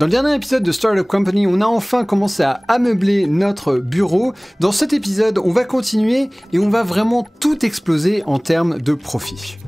Dans le dernier épisode de Startup Company, on a enfin commencé à ameubler notre bureau. Dans cet épisode, on va continuer et on va vraiment tout exploser en termes de profit.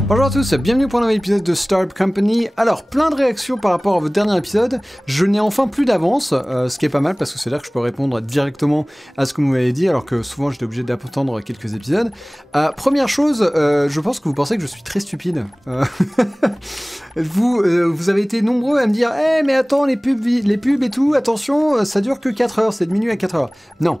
Bonjour à tous, bienvenue pour un nouvel épisode de Startup Company. Alors, plein de réactions par rapport à votre dernier épisode. Je n'ai enfin plus d'avance, euh, ce qui est pas mal parce que c'est là que je peux répondre directement à ce que vous m'avez dit, alors que souvent j'étais obligé d'attendre quelques épisodes. Euh, première chose, euh, je pense que vous pensez que je suis très stupide. vous, vous avez été nombreux à me dire Eh, mais attends, les pubs, les pubs et tout, attention, ça dure que 4 heures, c'est de minuit à 4 heures. Non,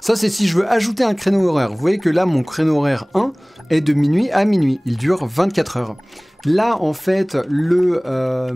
ça c'est si je veux ajouter un créneau horaire. Vous voyez que là, mon créneau horaire 1 est de minuit à minuit. Il dure 24 heures. Là, en fait, le, euh,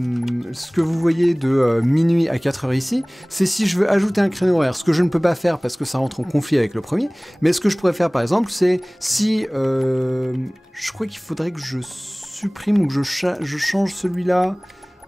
ce que vous voyez de euh, minuit à 4 heures ici, c'est si je veux ajouter un créneau horaire, ce que je ne peux pas faire parce que ça rentre en conflit avec le premier, mais ce que je pourrais faire par exemple, c'est si euh, je crois qu'il faudrait que je supprime ou que je, je change celui-là.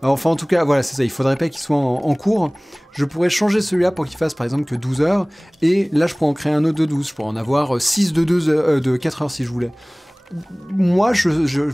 Enfin, en tout cas, voilà, c'est ça. Il faudrait pas qu'il soit en, cours. Je pourrais changer celui-là pour qu'il fasse par exemple que 12 heures. Et là, je pourrais en créer un autre de 12. Je pourrais en avoir 6 de, 2 de 4 heures si je voulais moi, je,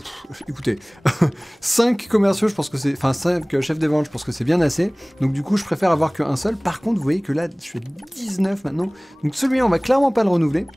écoutez, 5 commerciaux, je pense que c'est, enfin 5 chefs des ventes, je pense que c'est bien assez. Donc du coup, je préfère avoir qu'un seul. Par contre, vous voyez que là, je fais 19 maintenant. Donc celui-là, on va clairement pas le renouveler.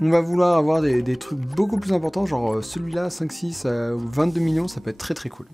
On va vouloir avoir des, trucs beaucoup plus importants, genre euh, celui-là, 5, 6, 22 millions, ça peut être très très cool.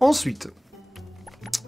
Ensuite,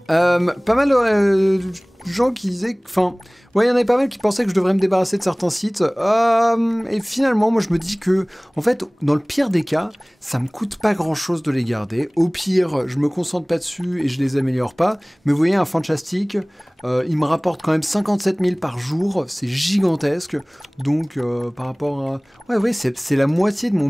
euh, pas mal de gens qui disaient, enfin, Ouais, il y en avait pas mal qui pensaient que je devrais me débarrasser de certains sites. Euh, et finalement, moi, je me dis que, en fait, dans le pire des cas, ça me coûte pas grand chose de les garder. Au pire, je me concentre pas dessus et je les améliore pas. Mais vous voyez, un Fantastic, euh, il me rapporte quand même 57 000 par jour. C'est gigantesque. Donc, euh, par rapport à. Ouais, ouais, c'est la moitié de mon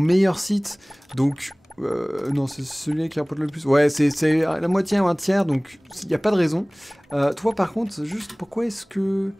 meilleur site. Donc, euh, non, c'est celui qui rapporte le plus. Ouais, c'est la moitié ou un tiers, donc il n'y a pas de raison. Euh, toi, par contre, juste pourquoi est-ce que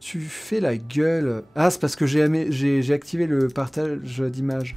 tu fais la gueule? Ah, c'est parce que j'ai activé le partage d'image.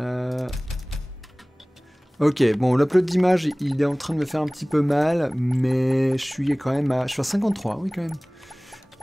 Euh... Ok, bon, l'upload d'image, il est en train de me faire un petit peu mal, mais je suis quand même à... Je suis à 53, oui, quand même.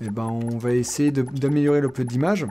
Et eh ben, on va essayer d'améliorer l'upload d'image.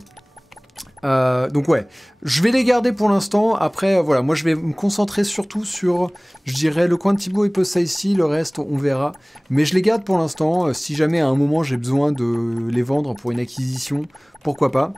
Euh, donc ouais, je vais les garder pour l'instant. Après, euh, voilà, moi je vais me concentrer surtout sur, je dirais, le coin de Thibaut et poste ça ici. Le reste, on verra. Mais je les garde pour l'instant. Euh, si jamais à un moment j'ai besoin de les vendre pour une acquisition, pourquoi pas.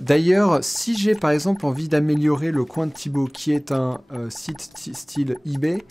D'ailleurs, si j'ai par exemple envie d'améliorer le coin de Thibaut, qui est un site style eBay,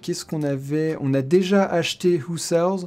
qu'est-ce qu'on avait? On a déjà acheté Who Sells.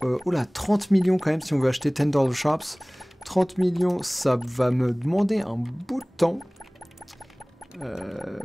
oh là, 30 millions quand même si on veut acheter 10 dollar shops. 30 millions, ça va me demander un bout de temps. Euh,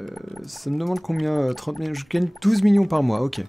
ça me demande combien 30 euh, millions Je gagne 12 millions par mois, ok.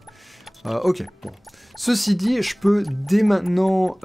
Euh, ok, bon. Ceci dit, je peux dès maintenant...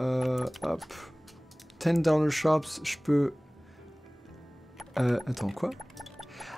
hop. 10 dollar shops, je peux... attends, quoi?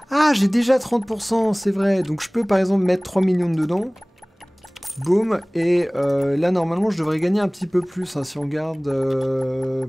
Ah, j'ai déjà 30%, c'est vrai. Donc je peux par exemple mettre 3 millions dedans. Boum, et euh, là normalement je devrais gagner un petit peu plus hein, si on regarde euh.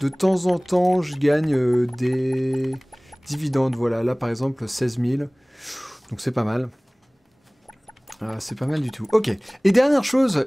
De temps en temps je gagne euh, des dividendes, voilà, là par exemple 16 000, donc c'est pas mal. Ah, c'est pas mal du tout. Ok. Et dernière chose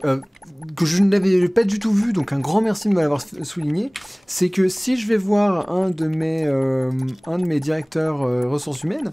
que je n'avais pas du tout vu, donc un grand merci de me l'avoir souligné, c'est que si je vais voir un de mes, un de mes directeurs ressources humaines,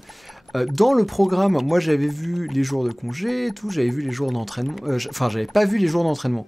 euh, dans le programme, moi j'avais vu les jours de congé tout, j'avais vu les jours d'entraînement, euh, enfin j'avais pas vu les jours d'entraînement.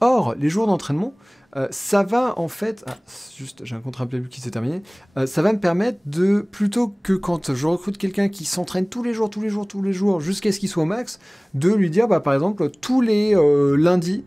Or, les jours d'entraînement, euh, ça va en fait, ah, juste j'ai un contrat plus qui s'est terminé, ça va me permettre de, plutôt que quand je recrute quelqu'un qui s'entraîne tous les jours, tous les jours, tous les jours, jusqu'à ce qu'il soit au max, de lui dire, bah, par exemple, tous les lundis,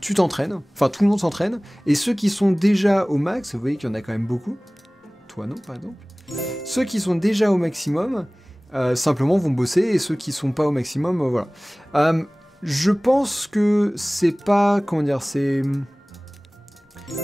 tu t'entraînes, enfin tout le monde s'entraîne, et ceux qui sont déjà au max, vous voyez qu'il y en a quand même beaucoup, toi non par exemple, ceux qui sont déjà au maximum, simplement vont bosser, et ceux qui sont pas au maximum, euh, voilà. Euh, je pense que c'est pas, comment dire, c'est...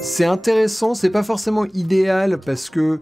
C'est intéressant, c'est pas forcément idéal parce que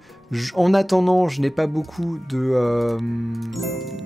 en attendant, je n'ai pas beaucoup de,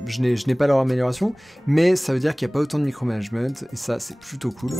je n'ai pas leur amélioration, mais ça veut dire qu'il n'y a pas autant de micromanagement et ça c'est plutôt cool.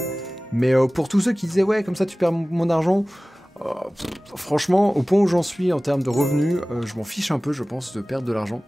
Mais pour tous ceux qui disaient ouais comme ça tu perds mon argent, euh, franchement, au point où j'en suis en termes de revenus, euh, je m'en fiche un peu, je pense, de perdre de l'argent.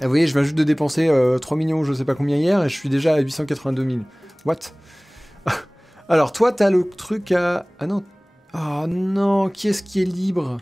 Vous voyez, je viens juste de dépenser 3 euh, millions, je sais pas combien hier, et je suis déjà à 882 000. What? Alors, toi, t'as le truc à... Ah non. Ah non, qui est-ce qui est libre?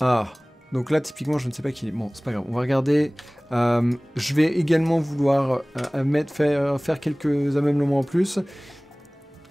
Ah. Donc là, typiquement, je ne sais pas qui est. Bon, c'est pas grave. On va regarder. Euh, je vais également vouloir euh, mettre, faire, faire quelques ameublements en plus.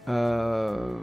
Euh,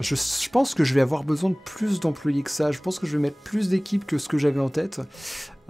je, pense que je vais avoir besoin de plus d'employés que ça. Je pense que je vais mettre plus d'équipes que ce que j'avais en tête.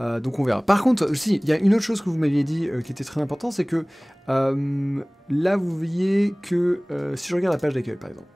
Euh, donc on verra. Par contre, aussi, il y a une autre chose que vous m'aviez dit euh, qui était très important, c'est que euh, là, vous voyez que si je regarde la page d'accueil, par exemple,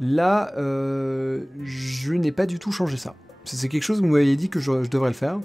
là, je n'ai pas du tout changé ça. C'est quelque chose que vous m'aviez dit que je, devrais le faire.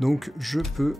Donc je peux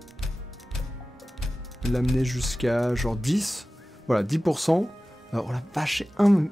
l'amener jusqu'à genre 10. Voilà, 10%. oh la vache, un,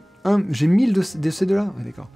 j'ai 1000 de, de ces deux-là. D'accord.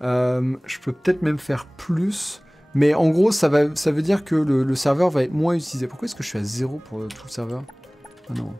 je peux peut-être même faire plus. Mais en gros, ça, veut dire que le, serveur va être moins utilisé. Pourquoi est-ce que je suis à 0 pour tout le serveur? Ah non.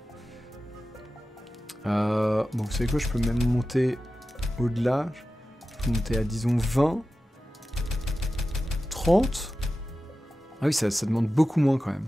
Euh, bon, vous savez quoi, je peux même monter au-delà. Je peux monter à, disons, 20. 30. Ah oui, ça, demande beaucoup moins quand même.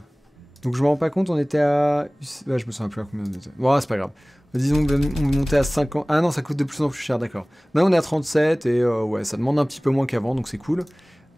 Donc je me rends pas compte, on était à... Ah, je me souviens plus à combien. Bon, c'est pas grave. Disons on montait à 50... Ah non, ça coûte de plus en plus cher, d'accord. Là, on est à 37 et euh, ouais, ça demande un petit peu moins qu'avant, donc c'est cool.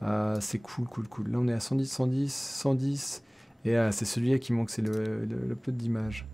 Euh, c'est cool, cool, cool. Là, on est à 110, 110, 110. Et euh, c'est celui-là qui manque, c'est le, le, d'image.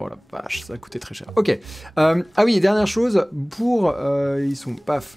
Oh la vache, ça a coûté très cher. Ok. Ah oui, dernière chose, pour... ils sont... Paf.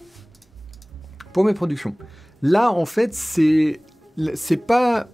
Pour mes productions. Là, en fait, c'est... C'est pas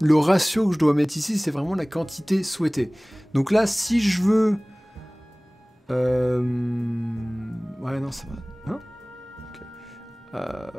le ratio que je dois mettre ici, c'est vraiment la quantité souhaitée. Donc là, si je veux... Ouais, non, ça va. Hein euh,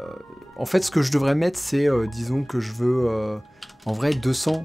en fait, ce que je devrais mettre, c'est, euh, disons que je veux, euh, en vrai, 200.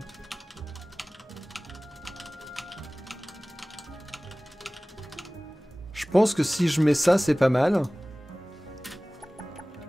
Je pense que si je mets ça, c'est pas mal.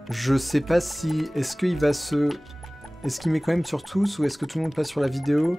Je sais pas si... Est-ce qu'il va se... Est-ce qu'il met quand même sur tous ou est-ce que tout le monde passe sur la vidéo?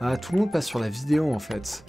Ah, tout le monde passe sur la vidéo en fait.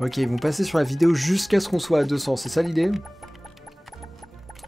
Ok, ils vont passer sur la vidéo jusqu'à ce qu'on soit à 200, c'est ça l'idée?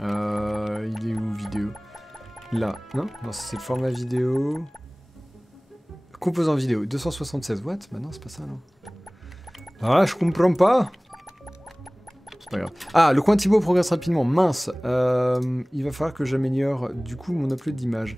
Euh, il est où vidéo? Là. Non Non, c'est le format vidéo. Composant vidéo. 276 watts? Bah non, c'est pas ça, non. Ah, je comprends pas C'est pas grave. Ah, le coin Thibaut progresse rapidement. Mince. Euh, il va falloir que j'améliore, du coup, mon upload d'image.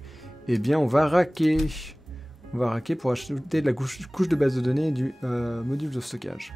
Eh bien, on va raquer. On va raquer pour ajouter de la couche, de base de données du euh, module de stockage.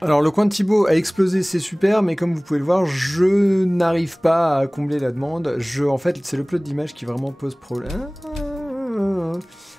Alors le coin de Thibaut a explosé, c'est super, mais comme vous pouvez le voir, je n'arrive pas à combler la demande. Je, en fait, c'est le plot d'image qui vraiment pose problème.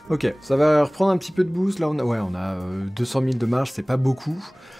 Ok, ça va reprendre un petit peu de boost. Là, on a, ouais, on a 200 euh, 000 de marge, c'est pas beaucoup.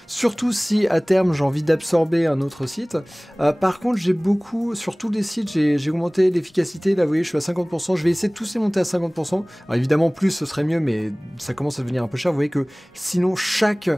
Surtout si à terme j'ai envie d'absorber un autre site. Euh, par contre, j'ai beaucoup, sur tous les sites, j'ai augmenté l'efficacité. Là, vous voyez, je suis à 50%. Je vais essayer de tous les monter à 50%. Alors évidemment, plus ce serait mieux, mais ça commence à devenir un peu cher. Vous voyez que sinon, chaque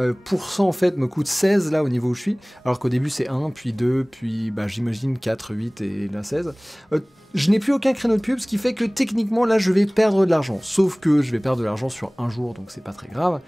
euh, en fait me coûte 16 là au niveau où je suis, alors qu'au début c'est 1, puis 2, puis bah, j'imagine 4, 8 et là 16. Euh, je n'ai plus aucun créneau de pub, ce qui fait que techniquement là je vais perdre de l'argent, sauf que je vais perdre de l'argent sur un jour, donc c'est pas très grave.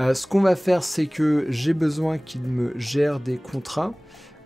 Euh, ce qu'on va faire c'est que j'ai besoin qu'il me gère des contrats.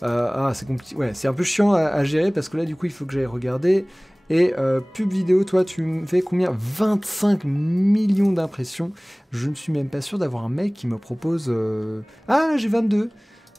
Ah c'est compliqué, ouais c'est un peu chiant à, à, gérer parce que là du coup il faut que j'aille regarder. Et euh, pub vidéo, toi, tu me fais combien? 25 millions d'impressions. Je ne suis même pas sûr d'avoir un mec qui me propose... Euh, ah, j'ai 22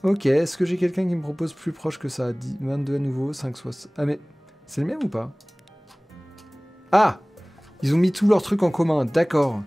Ok, est-ce que j'ai quelqu'un qui me propose plus proche que ça? 22 à nouveau, 5, 60... Ah, mais c'est le même ou pas? Ah Ils ont mis tous leurs trucs en commun, d'accord.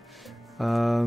Euh,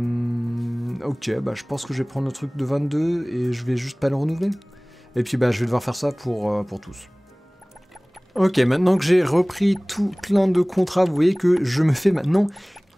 ok, bah je pense que je vais prendre le truc de 22 et je vais juste pas le renouveler. Et puis bah je vais devoir faire ça pour, pour tous. Ok, maintenant que j'ai repris tout plein de contrats, vous voyez que je me fais maintenant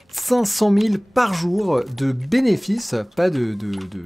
500 000 par jour de bénéfices, pas de, de, de,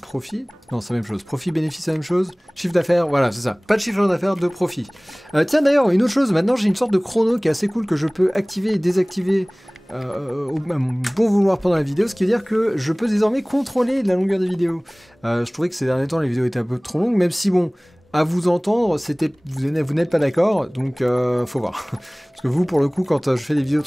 profit. Non, c'est la même chose. Profit, bénéfice, c'est la même chose. Chiffre d'affaires, voilà, c'est ça. Pas de chiffre d'affaires, de profit. Euh, tiens, d'ailleurs, une autre chose, maintenant j'ai une sorte de chrono qui est assez cool que je peux activer et désactiver euh, au bon vouloir pendant la vidéo, ce qui veut dire que je peux désormais contrôler la longueur des vidéos. Euh, je trouvais que ces derniers temps, les vidéos étaient un peu trop longues, même si bon, à vous entendre, c'était vous, n'êtes pas d'accord, donc euh, faut voir. Parce que vous, pour le coup, quand euh, je fais des vidéos de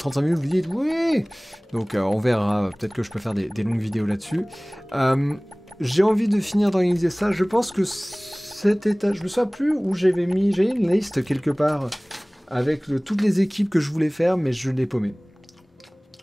35 minutes, vous dites oui Donc euh, on verra, peut-être que je peux faire des, longues vidéos là-dessus. J'ai envie de finir d'organiser ça. Je pense que cet étage, je me souviens plus où j'avais mis, j'ai une liste quelque part avec toutes les équipes que je voulais faire, mais je l'ai paumé.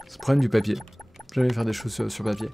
C'est le problème du papier. Jamais faire des choses sur, papier.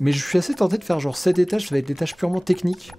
mais je suis assez tenté de faire genre cet étage, ça va être l'étage purement technique.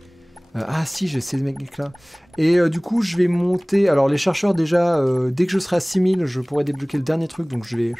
Euh, ah si, j'ai ces mecs-là. Et euh, du coup, je vais monter... Alors les chercheurs, déjà, euh, dès que je serai à 6000, je pourrai débloquer le dernier truc. Donc je vais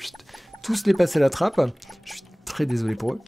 tous les passer à la trappe. Je suis très désolé pour eux.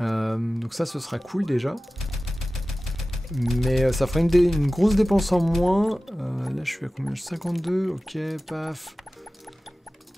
donc ça, ce sera cool déjà. Mais ça fera une, une, grosse dépense en moins. là, je suis à combien? 52, ok, paf.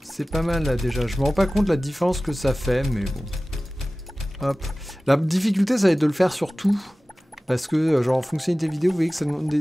C'est pas mal là déjà. Je me rends pas compte la différence que ça fait, mais bon. Hop. La difficulté, ça va être de le faire sur tout. Parce que, euh, genre, en fonctionnalité vidéo, vous voyez que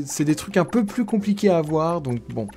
c'est des trucs un peu plus compliqués à avoir, donc bon.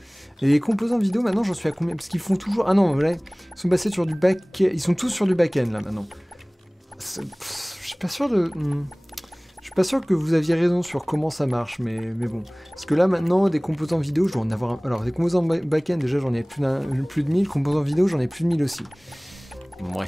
Et les composants vidéo, maintenant, j'en suis à combien? Parce qu'ils font toujours... Ah non, voilà, ils sont passés sur du back... Ils sont tous sur du back-end, là, maintenant. Je suis pas sûr de... Hmm. Je suis pas sûr que vous aviez raison sur comment ça marche, mais, mais bon. Parce que là, maintenant, des composants vidéo, je dois en avoir... Alors, des composants back-end, déjà, j'en ai plus, plus de 1000. Composants vidéo, j'en ai plus de 1000 aussi. Ouais.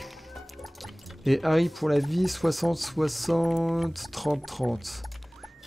Et Harry pour la vie, 60, 60, 30, 30.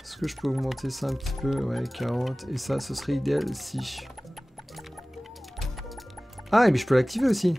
Est-ce que je peux augmenter ça un petit peu? Ouais, 40. Et ça, ce serait idéal si... Ah, mais je peux l'activer aussi.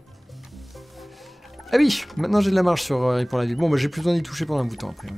Ah oui, maintenant j'ai de la marge sur euh, pour la vie. Bon, bah j'ai plus besoin d'y toucher pendant un bout de temps après.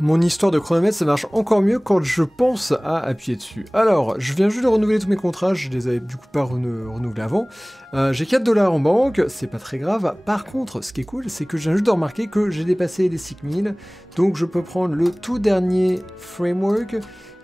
Mon histoire de chronomètre, ça marche encore mieux quand je pense à appuyer dessus. Alors, je viens juste de renouveler tous mes contrats, je les avais du coup pas renouvelés avant. Euh, j'ai 4 dollars en banque, c'est pas très grave. Par contre, ce qui est cool, c'est que viens juste de remarquer que j'ai dépassé les 5000, donc je peux prendre le tout dernier framework,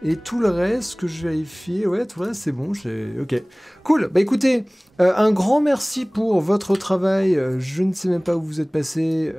et tout le reste que je vérifie, ouais, tout le reste c'est bon. Ok. Cool, bah écoutez, euh, un grand merci pour votre travail, euh, je ne sais même pas où vous êtes passé,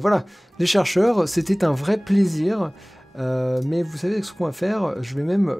voilà, les chercheurs, c'était un vrai plaisir. Euh, mais vous savez ce qu'on va faire, je vais même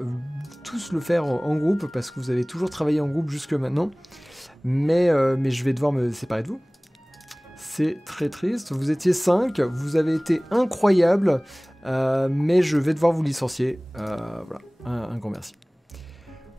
tous le faire en, groupe parce que vous avez toujours travaillé en groupe jusque maintenant. Mais, euh, mais je vais devoir me séparer de vous. C'est très triste. Vous étiez 5, vous avez été incroyable, euh, mais je vais devoir vous licencier. voilà, un, grand merci.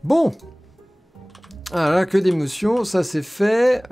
Bon, ah là, que d'émotions, ça c'est fait.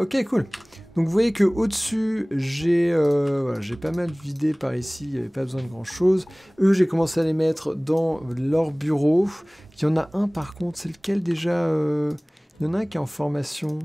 ok, cool. Donc vous voyez que au-dessus, euh, j'ai pas mal vidé par ici, il n'y avait pas besoin de grand-chose. Eux, j'ai commencé à les mettre dans leur bureau. Il y en a un par contre, c'est lequel déjà euh, Il y en a un qui est en formation.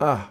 Ah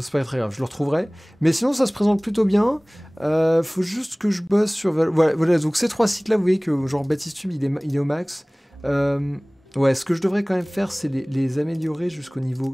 c'est pas très grave, je le retrouverai. Mais sinon, ça se présente plutôt bien. Euh, faut juste que je bosse sur... Voilà, voilà donc ces trois sites-là, vous voyez que genre Baptiste il est, il est au max. ouais, ce que je devrais quand même faire, c'est les améliorer jusqu'au niveau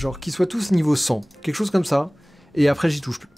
Genre qu'ils soient tous niveau 100, quelque chose comme ça, et après j'y touche plus.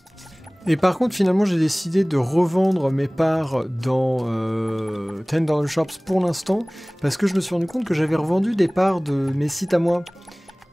Et par contre, finalement, j'ai décidé de revendre mes parts dans euh, 10 Dollar Shops pour l'instant, parce que je me suis rendu compte que j'avais revendu des parts de mes sites à moi.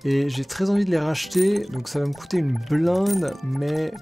Et j'ai très envie de les racheter, donc ça va me coûter une blinde, mais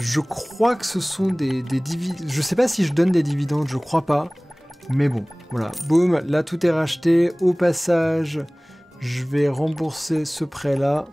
je crois que ce sont des, des dividendes. Je sais pas si je donne des dividendes, je crois pas. Mais bon, voilà. Boum, là tout est racheté. Au passage, je vais rembourser ce prêt-là.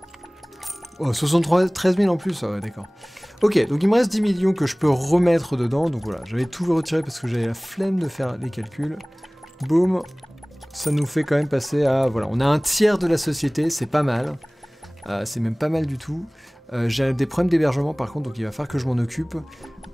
Oh, 63, 13 000 en plus, ah d'accord. Ok, donc il me reste 10 millions que je peux remettre dedans. Donc voilà, j'avais tout retiré parce que j'avais la flemme de faire les calculs. Boum, ça nous fait quand même passer à... Voilà, on a un tiers de la société, c'est pas mal. Euh, c'est même pas mal du tout. Euh, j'ai des problèmes d'hébergement par contre, donc il va falloir que je m'en occupe.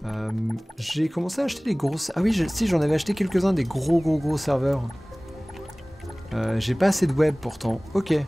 Euh, j'ai commencé à acheter des grosses... Ah oui, si, j'en avais acheté quelques-uns des gros gros gros serveurs. J'ai pas assez de web pourtant. Ok. Et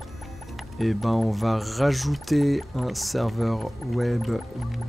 eh ben on va rajouter un serveur web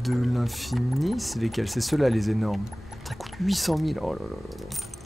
de l'infini. C'est lesquels? C'est ceux-là les énormes. Ça coûte 800 000. Oh là là là là.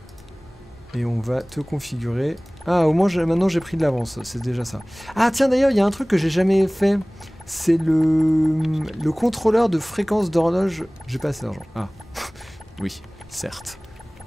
Et on va te configurer. Ah au moins maintenant j'ai pris de l'avance. C'est déjà ça. Ah tiens d'ailleurs il y a un truc que j'ai jamais fait. C'est le, le contrôleur de fréquence d'horloge. J'ai pas assez d'argent. Ah. oui, certes.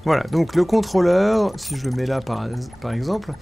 Voilà, donc le contrôleur, si je le mets là par, par exemple,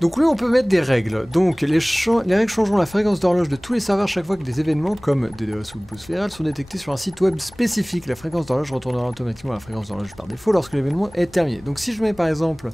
donc lui, on peut mettre des règles. Donc les, règles changeront la fréquence d'horloge de tous les serveurs chaque fois que des événements comme DDoS ou Boost Viral sont détectés sur un site web spécifique. La fréquence d'horloge retournera automatiquement à la fréquence d'horloge par défaut lorsque l'événement est terminé. Donc si je mets par exemple,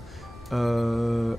euh,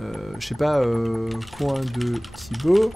euh, je sais pas, euh, coin de Thibaut,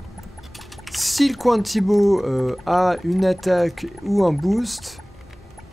si le coin de Thibaut a une attaque ou un boost,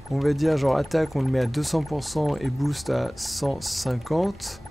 on va dire genre attaque on le met à 200% et boost à 150.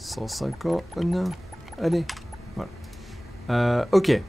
150. Allez. Voilà. Euh, ok.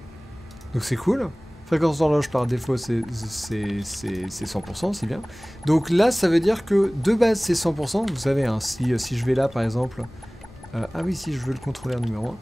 Donc c'est cool. Fréquence d'horloge par défaut, c'est 100%, c'est bien. Donc là, ça veut dire que de base, c'est 100%. Vous savez, hein, si, si je vais là, par exemple... Euh, ah oui, si je veux le contrôleur numéro 1.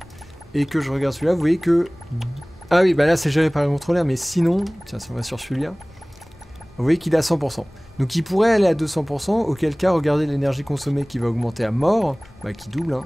Et que je regarde celui-là, vous voyez que... Ah oui, bah là, c'est géré par le contrôleur, mais sinon... Tiens, si on va sur celui-là... Vous voyez qu'il est à 100%. Donc il pourrait aller à 200%, auquel cas, regardez l'énergie consommée qui va augmenter à mort, bah, qui double, hein.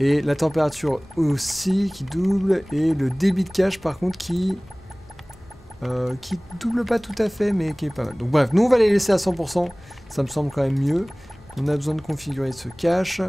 Et la température aussi qui double, et le débit de cache par contre qui... Euh, qui double pas tout à fait, mais qui est pas mal. Donc bref, nous on va les laisser à 100%, ça me semble quand même mieux. On a besoin de configurer ce cache,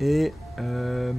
et euh,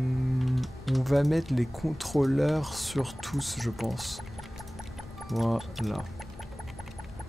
on va mettre les contrôleurs sur tous, je pense. Voilà.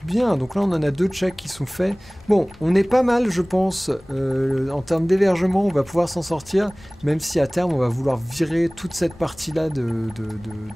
Bien, donc là on en a deux checks qui sont faits. Bon, on est pas mal je pense, euh, en termes d'hébergement, on va pouvoir s'en sortir, même si à terme on va vouloir virer toute cette partie-là de,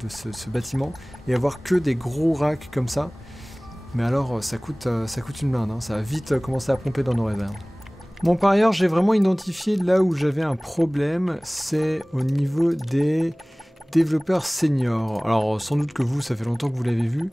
ce, bâtiment, et avoir que des gros racks comme ça. Mais alors ça coûte, euh, ça coûte une main, hein. ça va vite commencer à pomper dans nos réserves. Bon, par ailleurs, j'ai vraiment identifié là où j'avais un problème, c'est au niveau des développeurs seniors. Alors, sans doute que vous, ça fait longtemps que vous l'avez vu.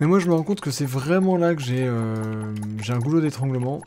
Mais moi, je me rends compte que c'est vraiment là que j'ai euh, un goulot d'étranglement.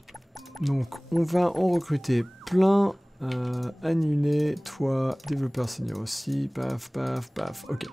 Donc, on va en recruter plein. Euh, annuler, toi, développeur senior aussi, paf, paf, paf, ok.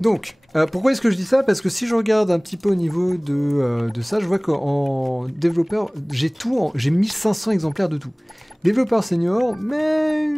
Donc, euh, pourquoi est-ce que je dis ça? Parce que si je regarde un petit peu au niveau de, euh, de ça, je vois qu'en développeur, j'ai tout, j'ai 1500 exemplaires de tout. Développeur senior, mais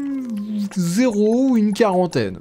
zéro ou une quarantaine.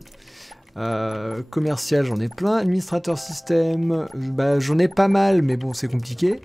Commercial, j'en ai plein. Administrateur système, bah, j'en ai pas mal, mais bon, c'est compliqué.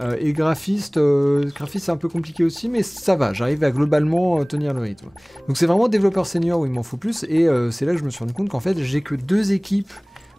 Euh, et graphiste, euh, graphiste c'est un peu compliqué aussi, mais ça va, j'arrive à globalement euh, tenir le rythme. Donc c'est vraiment développeur senior où il m'en faut plus, et c'est là que je me suis rendu compte qu'en fait j'ai que deux équipes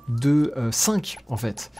de 5 en fait.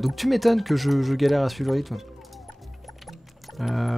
donc tu m'étonnes que je, galère à suivre le rythme.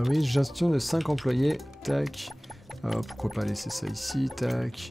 oui, gestion de 5 employés, tac. pourquoi pas laisser ça ici, tac.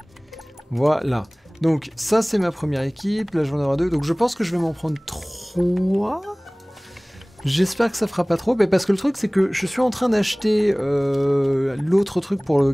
Voilà. Donc ça c'est ma première équipe, là j'en aurai deux, donc je pense que je vais m'en prendre 3 J'espère que ça fera pas trop, mais parce que le truc c'est que je suis en train d'acheter euh, l'autre truc pour le,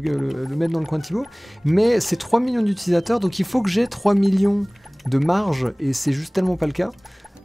mettre dans le coin Thibaut, mais c'est 3 millions d'utilisateurs, donc il faut que j'ai 3 millions de marge, et c'est juste tellement pas le cas.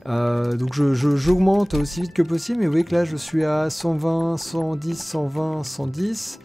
Euh, donc j'augmente aussi vite que possible, mais vous voyez que là je suis à 120, 110, 120, 110,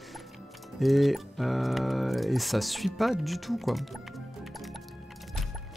et, euh, et ça suit pas du tout quoi.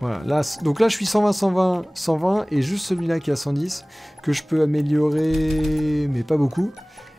Voilà, là, donc là je suis 120, 120, 120 et juste celui-là qui est à 110 que je peux améliorer, mais pas beaucoup.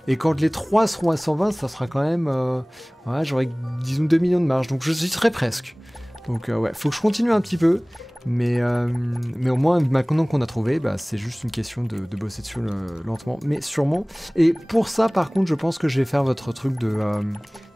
Et quand les trois seront à 120, ça sera quand même... Euh, ouais, j'aurai disons 2 millions de marge, donc je suis très presque. Donc euh, ouais, faut que je continue un petit peu, mais, euh, mais au moins maintenant qu'on a trouvé, bah, c'est juste une question de, bosser dessus lentement, mais sûrement. Et pour ça par contre, je pense que je vais faire votre truc de,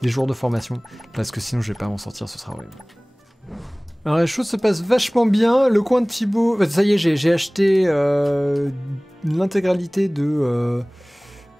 des jours de formation, parce que sinon je vais pas m'en sortir, ce sera horrible. Alors la chose se passe vachement bien. Le coin de Thibaut, ça y est, j'ai acheté euh, l'intégralité de euh,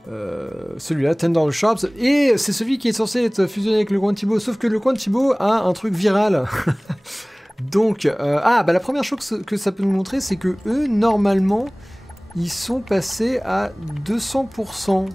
euh, celui-là, Tender Shops, et c'est celui qui est censé être fusionné avec le coin de Thibaut. Sauf que le coin de Thibaut a un truc viral. Donc, ah, bah la première chose que ça peut nous montrer, c'est que eux, normalement, ils sont passés à 200%.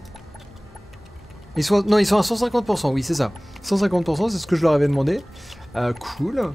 Ils non, ils sont à 150%, oui, c'est ça. 150%, c'est ce que je leur avais demandé. cool.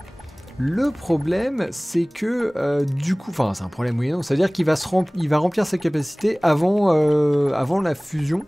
Le problème, c'est que euh, du coup, enfin c'est un problème oui non, c'est-à-dire qu'il va, va remplir sa capacité avant, euh, avant la fusion.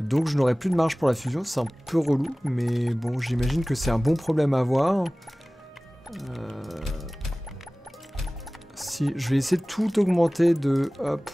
Donc je n'aurai plus de marge pour la fusion, c'est un peu relou, mais bon, j'imagine que c'est un bon problème à avoir. Euh, si, je vais essayer de tout augmenter de, hop,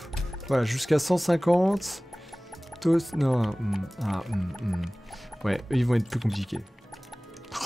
voilà, jusqu'à 150. non, hmm, ah, hmm. ouais, ils vont être plus compliqués.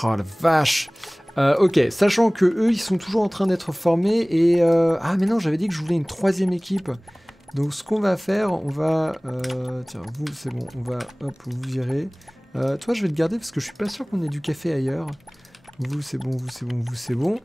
Oh la vache euh, ok, sachant que eux, ils sont toujours en train d'être formés et... Euh, ah mais non, j'avais dit que je voulais une troisième équipe. Donc ce qu'on va faire, on va... Euh, tiens, vous, c'est bon, on va... Hop, vous virer. toi, je vais te garder parce que je suis pas sûr qu'on ait du café ailleurs. Vous, c'est bon, vous, c'est bon, vous, c'est bon.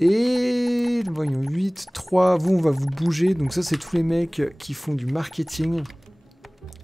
Et... Voyons, 8, 3, vous, on va vous bouger. Donc ça, c'est tous les mecs qui font du marketing.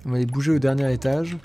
On va les bouger au dernier étage.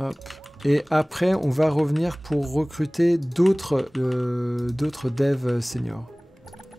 Hop. Et après, on va revenir pour recruter d'autres euh, devs seniors.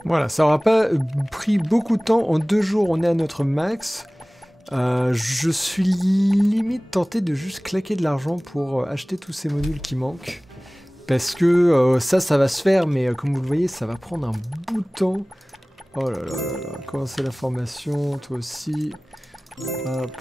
Voilà, ça n'aura pas pris beaucoup de temps. En deux jours, on est à notre max. Euh, je suis limite tenté de juste claquer de l'argent pour euh, acheter tous ces modules qui manquent. Parce que ça, ça va se faire, mais comme vous le voyez, ça va prendre un bout de temps. Oh là là là là, commencer la formation, toi aussi. Hop,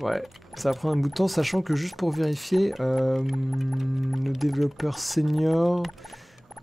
ouais, ça va prendre un bout de temps, sachant que juste pour vérifier, euh, le développeur senior...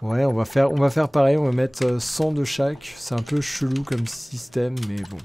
Ouais, on va, faire, on va faire pareil, on va mettre 100 euh, de chaque. C'est un peu chelou comme système, mais bon.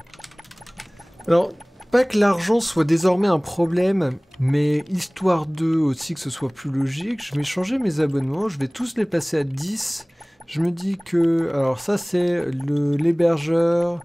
Alors, pas que l'argent soit désormais un problème, mais histoire de aussi que ce soit plus logique, je vais changer mes abonnements, je vais tous les passer à 10. Je me dis que... Alors ça c'est l'hébergeur...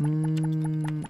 Hmm,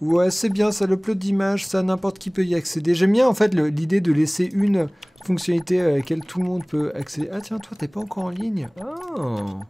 ouais c'est bien ça, l'upload d'image, ça n'importe qui peut y accéder. J'aime bien en fait l'idée de laisser une fonctionnalité à laquelle tout le monde peut accéder. Ah tiens toi t'es pas encore en ligne Ah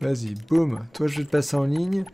Vas-y, boum. Toi, je vais te passer en ligne.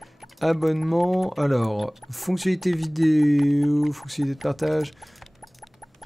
Abonnement. Alors, fonctionnalité vidéo, fonctionnalité de partage.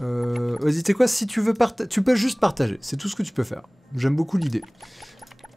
Euh, Vas-y, tu quoi? Si tu veux partager, tu peux juste partager. C'est tout ce que tu peux faire. J'aime beaucoup l'idée.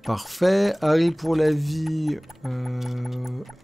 Parfait. Harry pour la vie.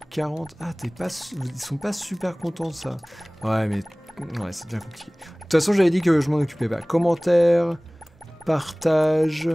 40. Euh, ah, t'es pas. Ils sont pas super contents de ça. Ouais, mais. Ouais, c'est bien compliqué. De toute façon, j'avais dit que je m'en occupais pas. Commentaire. Partage.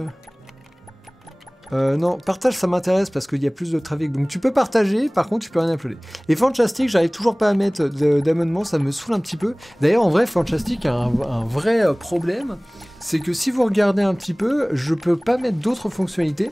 Euh, non, partage ça m'intéresse parce qu'il y a plus de trafic. Donc tu peux partager, par contre tu peux rien uploader. Et Fantastic, j'arrive toujours pas à mettre d'abonnement, ça me saoule un petit peu. D'ailleurs en vrai, Fantastic a un, vrai euh, problème, c'est que si vous regardez un petit peu, je peux pas mettre d'autres fonctionnalités.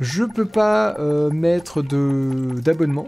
Je peux pas euh, mettre d'abonnement.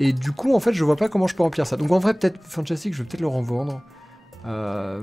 Et du coup, en fait, je vois pas comment je peux remplir ça. Donc en vrai, peut-être Fantastic, je vais peut-être le revendre. Euh,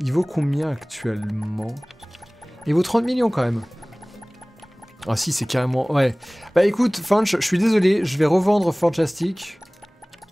il vaut combien actuellement? Il vaut 30 millions quand même. Ah si, c'est carrément... Ouais. Bah écoute, Fanch, je suis désolé, je vais revendre Fantastic.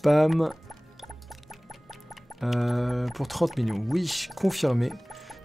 Pam. Euh, pour 30 millions. Oui, confirmé.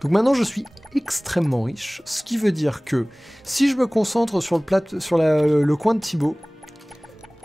Donc maintenant, je suis extrêmement riche. Ce qui veut dire que si je me concentre sur le, coin de Thibaut,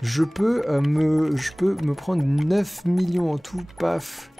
je peux, euh, me prendre 9 millions en tout. Paf.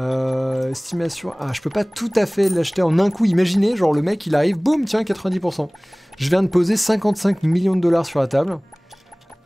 Euh, estimation. Ah, je peux pas tout à fait l'acheter en un coup. Imaginez, genre le mec, il arrive, boum, tiens, 90%. Je viens de poser 55 millions de dollars sur la table.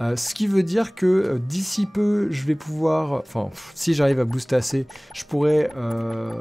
Euh, ce qui veut dire que euh, d'ici peu, je vais pouvoir... Enfin, si j'arrive à booster assez, je pourrais euh,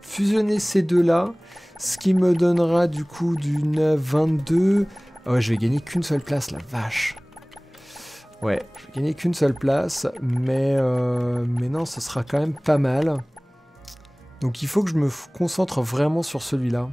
fusionner ces deux-là. Ce qui me donnera du coup du 9, 22... Ah ouais, je vais gagner qu'une seule place, la vache. Ouais, je vais gagner qu'une seule place, mais, mais non, ce sera quand même pas mal. Donc il faut que je me concentre vraiment sur celui-là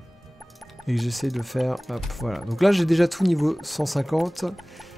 et que j'essaie de faire... Hop, voilà. Donc là, j'ai déjà tout niveau 150.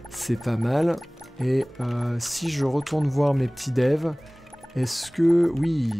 C'est pas mal. Et euh, si je retourne voir mes petits devs, est-ce que... Oui,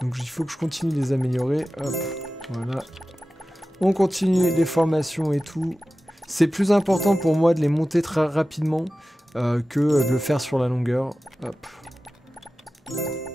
donc il faut que je continue de les améliorer. Hop, voilà. On continue les formations et tout. C'est plus important pour moi de les monter très rapidement euh, que de le faire sur la longueur. Hop.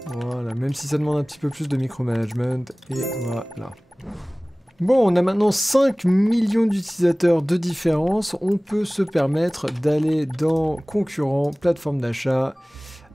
Voilà, même si ça demande un petit peu plus de micromanagement. Et voilà. Bon, on a maintenant 5 millions d'utilisateurs de différence. On peut se permettre d'aller dans concurrent, plateforme d'achat.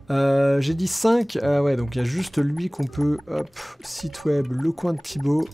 Euh, j'ai dit 5. Ah ouais, donc il y a juste lui qu'on peut... Hop, site web, le coin de Thibaut.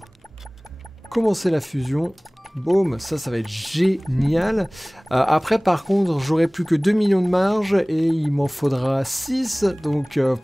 Commencer la fusion. Boum, ça, ça va être génial. Euh, après, par contre, j'aurai plus que 2 millions de marge et il m'en faudra 6. Donc, euh,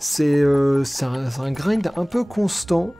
c'est un grind un peu constant.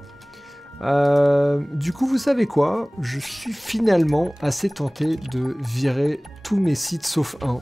Euh, du coup, vous savez quoi? Je suis finalement assez tenté de virer tous mes sites sauf un.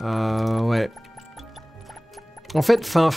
Euh, ouais. En fait, enfin,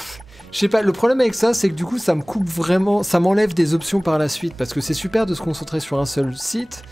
je sais pas, le problème avec ça, c'est que du coup, ça me coupe vraiment, ça m'enlève des options par la suite, parce que c'est super de se concentrer sur un seul site,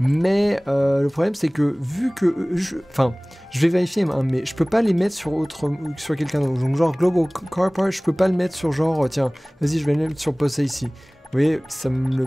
mais euh, le problème, c'est que vu que, je, enfin, je vais vérifier, hein, mais je peux pas les mettre sur autre, sur quelqu'un d'autre. Donc genre Global Park, je peux pas le mettre sur genre, tiens, vas-y, je vais le mettre sur poste ici. Vous voyez, ça me le...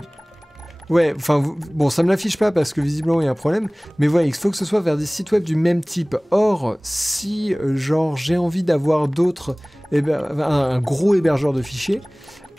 Ouais, enfin, bon, ça me l'affiche pas parce que visiblement il y a un problème, mais voilà, il faut que ce soit vers des sites web du même type. Or, si, euh, genre, j'ai envie d'avoir d'autres, un, gros hébergeur de fichiers,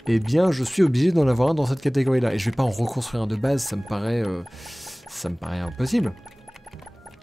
eh bien, je suis obligé d'en avoir un dans cette catégorie-là. Et je vais pas en reconstruire un de base, ça me paraît... Euh, ça me paraît impossible.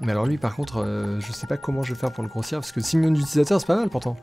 Mais alors lui par contre, euh, je sais pas comment je vais faire pour le grossir, parce que 6 millions d'utilisateurs c'est pas mal pourtant.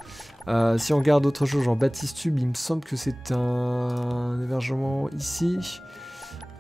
Euh, si on regarde autre chose, genre Baptiste Tube, il me semble que c'est un... hébergement ici.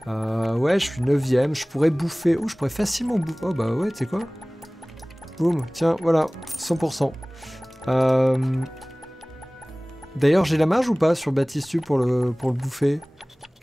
Euh, ouais, je suis 9ème, je pourrais bouffer... Oh, je pourrais facilement bouffer... Oh bah ouais, tu sais quoi? Boum, tiens, voilà, 100%. D'ailleurs, j'ai la marge ou pas sur Baptiste Tube pour le, pour le bouffer?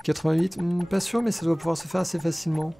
88 hmm, Pas sûr, mais ça doit pouvoir se faire assez facilement.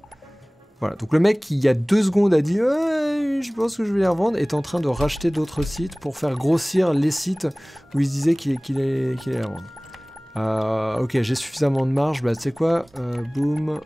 Voilà, donc le mec qui il y a deux secondes a dit je pense que je vais les revendre est en train de racheter d'autres sites pour faire grossir les sites où il se disait qu'il allait, les revendre. Euh, ok, j'ai suffisamment de marge, bah tu sais quoi, euh, boum.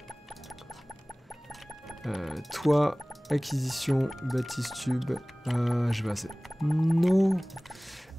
Euh, toi, Acquisition, Baptiste Tube. Euh, J'ai pas assez. Non.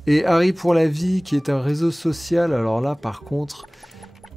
Et Harry pour la vie, qui est un réseau social. Alors là, par contre,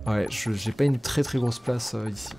ouais, j'ai pas une très très grosse place euh, ici.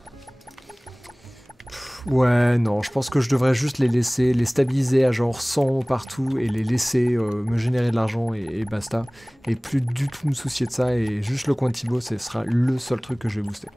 Ouais, non, je pense que je devrais juste les laisser, les stabiliser à genre 100 partout et les laisser euh, me générer de l'argent et, basta. Et plus du tout me soucier de ça et juste le coin Thibaut, ce sera le seul truc que je vais booster.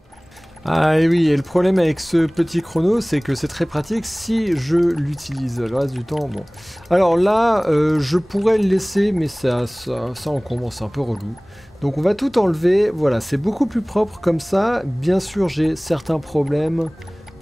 Ah et oui, et le problème avec ce petit chrono, c'est que c'est très pratique si je l'utilise. Le reste du temps, bon. Alors là, euh, je pourrais le laisser, mais ça, ça, ça encombre, c'est un peu relou. Donc on va tout enlever, voilà, c'est beaucoup plus propre comme ça. Bien sûr, j'ai certains problèmes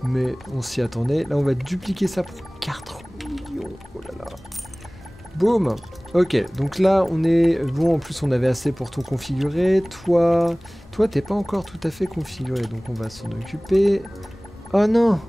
mais on s'y attendait. Là, on va dupliquer ça pour 4 millions. Oh là là. Boum Ok, donc là, on est... Bon, en plus, on avait assez pour tout configurer. Toi, toi, t'es pas encore tout à fait configuré, donc on va s'en occuper. Oh non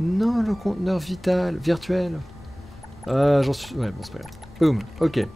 Non, le conteneur vital, virtuel. Ah, j'en suis... Ouais, bon, c'est pas grave. Boum, ok.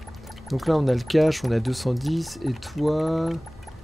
Donc là, on a le cache, on a 210, et toi...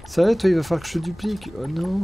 Ça va, toi, il va falloir que je duplique? Oh non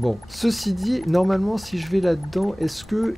Bon, ceci dit, normalement, si je vais là-dedans, est-ce que...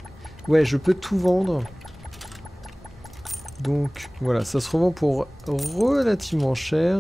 Ouais, je peux tout vendre? Donc, voilà, ça se revend pour relativement cher.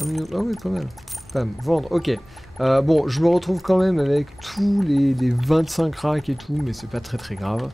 Ah oui, pas mal. Bam, vendre, ok. Euh, bon, je me retrouve quand même avec tous les, 25 racks et tout, mais c'est pas très très grave.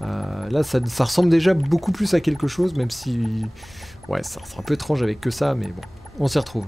Euh, là, ça, ça, ressemble déjà beaucoup plus à quelque chose, même si... Ouais, ça sera un peu étrange avec que ça, mais bon, on s'y retrouve.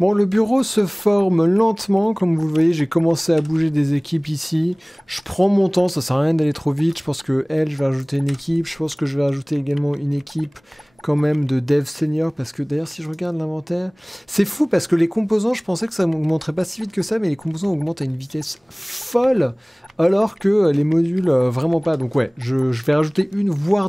Bon, le bureau se forme lentement, comme vous le voyez, j'ai commencé à bouger des équipes ici. Je prends mon temps, ça sert à rien d'aller trop vite. Je pense que elle, je vais rajouter une équipe. Je pense que je vais rajouter également une équipe quand même de dev senior parce que d'ailleurs si je regarde l'inventaire c'est fou parce que les composants je pensais que ça n'augmenterait pas si vite que ça mais les composants augmentent à une vitesse folle alors que les modules euh, vraiment pas donc ouais je, vais rajouter une voire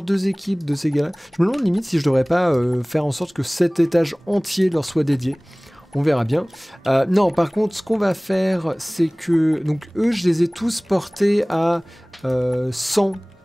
deux équipes de ces gars là je me demande limite si je devrais pas euh, faire en sorte que cet étage entier leur soit dédié on verra bien. Euh, non, par contre, ce qu'on va faire, c'est que... Donc, eux, je les ai tous portés à 100 euh,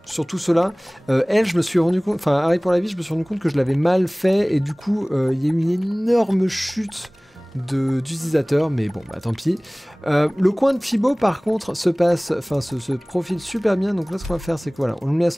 sur tout cela. Euh, elle, je me suis rendu compte... Enfin, Harry pour la vie, je me suis rendu compte que je l'avais mal fait. Et du coup, il y a eu une énorme chute d'utilisateurs, mais bon, bah tant pis. le coin de Thibaut, par contre, se passe, enfin, se, profile super bien. Donc là, ce qu'on va faire, c'est que voilà, on le à,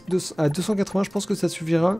à 280, je pense que ça suffira.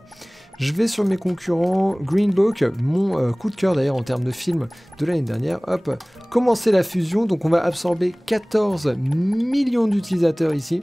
Je vais sur mes concurrents, Green Book, mon euh, coup de cœur d'ailleurs en termes de film de l'année dernière. Hop, commencer la fusion, donc on va absorber 14 millions d'utilisateurs ici.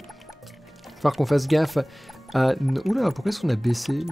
Falloir qu'on fasse gaffe à... Oula, pourquoi est-ce qu'on a baissé?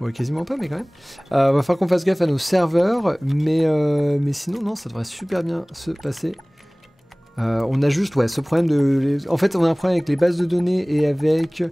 Ouais, quasiment pas, mais quand même. Euh, va falloir qu'on fasse gaffe à nos serveurs, mais, euh, mais sinon, non, ça devrait super bien se passer. Euh, on a juste, ouais, ce problème de... En fait, on a un problème avec les bases de données et avec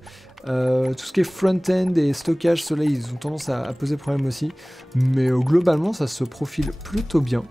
euh, tout ce qui est front-end et stockage, ceux-là, ils ont tendance à, poser problème aussi. Mais globalement, ça se profile plutôt bien.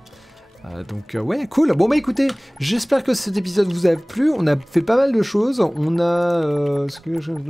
Euh, donc ouais, cool. Bon bah écoutez, j'espère que cet épisode vous a plu. On a fait pas mal de choses. On a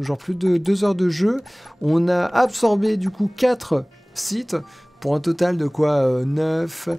genre plus de 2 heures de jeu. On a absorbé du coup 4 sites pour un total de quoi 9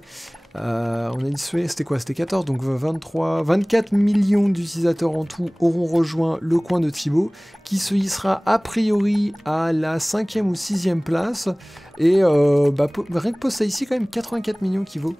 euh, on a dit c'était quoi? C'était 14, donc 23, 24 millions d'utilisateurs en tout auront rejoint le coin de Thibaut, qui se hissera a priori à la 5 ou 6 place. Et euh, bah, rien que ça ici, quand même 84 millions qui vaut.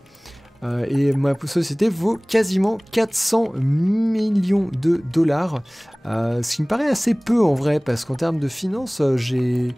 Euh, et ma société vaut quasiment 400 millions de dollars. ce qui me paraît assez peu en vrai, parce qu'en termes de finances, j'ai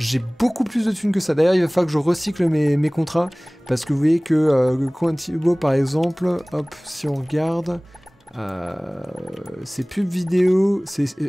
j'ai beaucoup plus de thunes que ça. D'ailleurs, il va falloir que je recycle mes, contrats. Parce que vous voyez que euh, par exemple, hop, si on regarde, euh, ses pubs vidéo.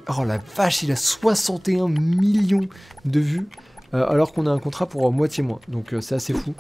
Oh la vache, il a 61 millions de vues. Euh, alors qu'on a un contrat pour moitié moins. Donc euh, c'est assez fou.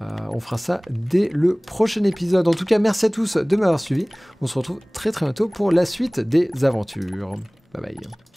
On fera ça dès le prochain épisode. En tout cas, merci à tous de m'avoir suivi. On se retrouve très très bientôt pour la suite des aventures. Bye bye.